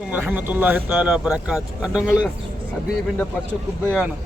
വറഹമത്തല്ലാഹി താല ബറക്കാത്ത് കണ്ടങ്ങൾ ഹബീബിന്റെ പച്ചക്കുബയാണ്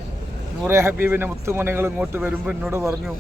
നൂറെ ഹബീബിന്റെ മുത്തുമണികൾ ഇങ്ങോട്ട് വരുമ്പോൾ എന്നോട് പറഞ്ഞു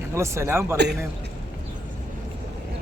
ഞങ്ങൾ സലാം പറയണേ.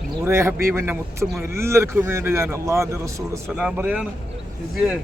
നൂറെ ഹബീബിന്റെ മുത്തുമ എല്ലാവർക്കും വേണ്ടി ഞാൻ അള്ളാഹിന്റെ റസൂൽ സലാം പറയാണ്. ഹബിയെ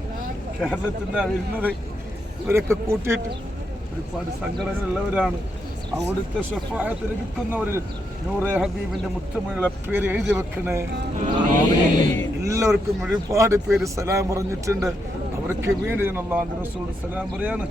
കേരളത്തിന്റെ വരുന്നത്? ഇവരൊക്കെ കൂട്ടിയിട്ട് ഒരുപാട് സങ്കടങ്ങളുള്ളവരാണ്. അവിടുത്തെ ഷഫായത്ത് ലഭിക്കുന്നവരിൽ നൂറെ ഹബീബിന്റെ മുത്തുമണികളെ പേര് എഴുതി വെക്കണേ. എല്ലാവർക്കും ഒരുപാട് പേര് സലാം പറഞ്ഞിട്ടുണ്ട്. അവർക്ക് വേണ്ടി ഞാൻ അള്ളാഹു റസൂൽ സലാം പറയാണ്.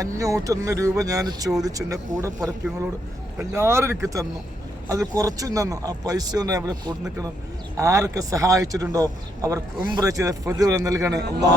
അഞ്ഞൂറ്റൊന്ന് രൂപ ഞാൻ ചോദിച്ചു കൂടെ പറപ്പിങ്ങളോട് എല്ലാവരും എനിക്ക് തന്നു. അത് കുറച്ചും തന്നു. ആ പൈസ കൊണ്ട് അവരെ കൊടുത്തു നിൽക്കണം ആരൊക്കെ സഹായിച്ചിട്ടുണ്ടോ അവർ ഉംറ ചെയ്ത പ്രതിഫലം നൽകണേ. അള്ളാ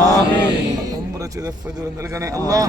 ഉംറ ചെയ്ത പ്രതിഫലം നൽകണേ. അള്ളാ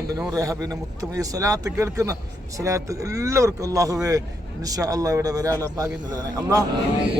എന്റെ നൂറ് ഹബീനെ ഈ സ്വലാത്ത് കേൾക്കുന്ന സ്വലാത്ത് എല്ലാവർക്കും അള്ളാഹുവേ ഇൻഷാ അള്ളാഹ് ഇവിടെ വരാനുള്ള ഭാഗ്യം നൽകണേ. അള്ളാ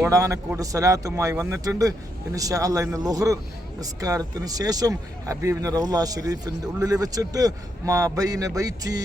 ഓടാനക്കോട് സ്വലാത്തുമായി വന്നിട്ടുണ്ട്. ഇൻഷാ അള്ളാഹ് ഇന്ന് ലുഹർ നിസ്കാരത്തിന് ശേഷം ഹബീബിന് റൗല ഷെരീഫിന്റെ ഉള്ളിൽ വെച്ചിട്ട് മാ ബൈന ബൈറ്റി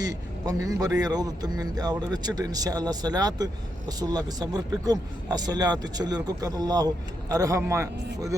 മിമ്പറി റൗദത്തും അവിടെ വെച്ചിട്ട് ഇൻഷാ അല്ലാ സലാത്ത് റസൂല്ലാക്ക് സമർപ്പിക്കും. ആ സലാത്ത് ചൊല്ലിർക്കൊക്കെ അതല്ലാഹു അർഹമ്മ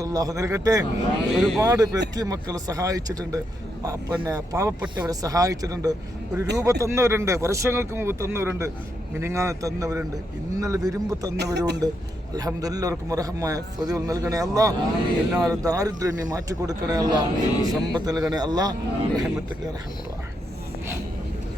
അള്ളാഹു നൽകട്ടെ. ഒരുപാട് വ്യക്തി മക്കൾ സഹായിച്ചിട്ടുണ്ട്. പിന്നെ പാവപ്പെട്ടവരെ സഹായിച്ചിട്ടുണ്ട്. ഒരു രൂപ തന്നവരുണ്ട് വർഷങ്ങൾക്ക് മുമ്പ് തന്നവരുണ്ട് മിനിങ്ങാന്ന് തന്നവരുണ്ട് ഇന്നലെ വിരുമ്പ് തന്നവരുണ്ട് അലഹമ്മദല്ലവർക്കും അർഹമായ ഫതികൾ നൽകണേ അല്ല. എല്ലാവരും ദാരിദ്ര്യം നീ മാറ്റി കൊടുക്കണേ അല്ല. സമ്പത്ത് നൽകണേ അല്ല. റഹമത്ത് റഹമുള്ള